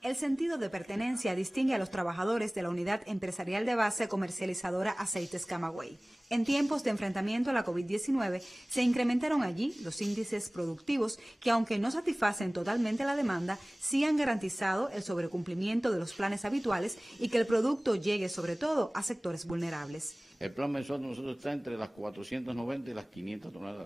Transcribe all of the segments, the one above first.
El sentido de pertenencia distingue a los trabajadores de la unidad empresarial de base comercializadora Aceites Camagüey. En tiempos de enfrentamiento a la COVID-19 se incrementaron allí los índices productivos que, aunque no satisfacen totalmente la demanda, sí han garantizado el sobrecumplimiento de los planes habituales y que el producto llegue sobre todo a sectores vulnerables. El plan mensual de nosotros está entre las 490 y las 500 toneladas de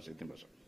aceite envasado.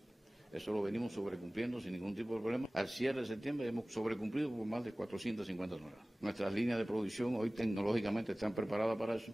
Eso lo venimos sobrecumpliendo sin ningún tipo de problema. Al cierre de septiembre hemos sobrecumplido por más de 450 toneladas. Nuestras líneas de producción hoy tecnológicamente están preparadas para eso.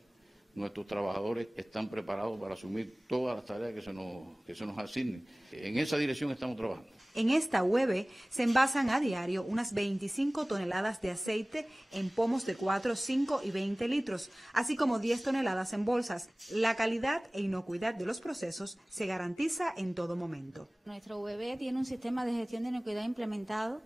Nuestros trabajadores están preparados para asumir todas las tareas que se nos, que se nos asignen. En esa dirección estamos trabajando. En esta UEB se envasan a diario unas 25 toneladas de aceite en pomos de 4, 5 y 20 litros, así como 10 toneladas en bolsas. La calidad e inocuidad de los procesos se garantiza en todo momento. Nuestro UEB tiene un sistema de gestión de inocuidad implementado.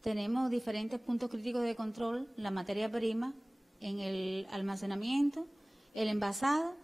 Tenemos diferentes puntos críticos de control, la materia prima, en el almacenamiento, el envasado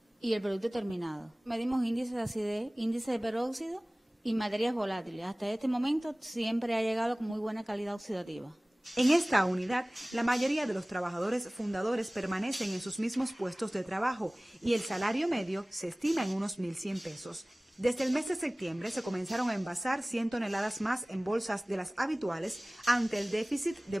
y el producto terminado. Medimos índice de acidez, índice de peróxido y materias volátiles. Hasta este momento siempre ha llegado con muy buena calidad oxidativa. En esta unidad, la mayoría de los trabajadores fundadores permanecen en sus mismos puestos de trabajo y el salario medio se estima en unos 1.100 pesos. Desde el mes de septiembre se comenzaron a envasar 100 toneladas más en bolsas de las habituales ante el déficit de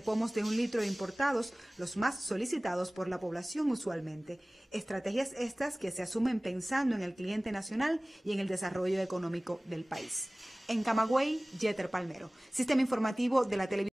pomos de un litro importados, los más solicitados por la población usualmente. Estrategias estas que se asumen pensando en el cliente nacional y en el desarrollo económico del país. En Camagüey, Jeter Palmero. Sistema informativo de la televisión.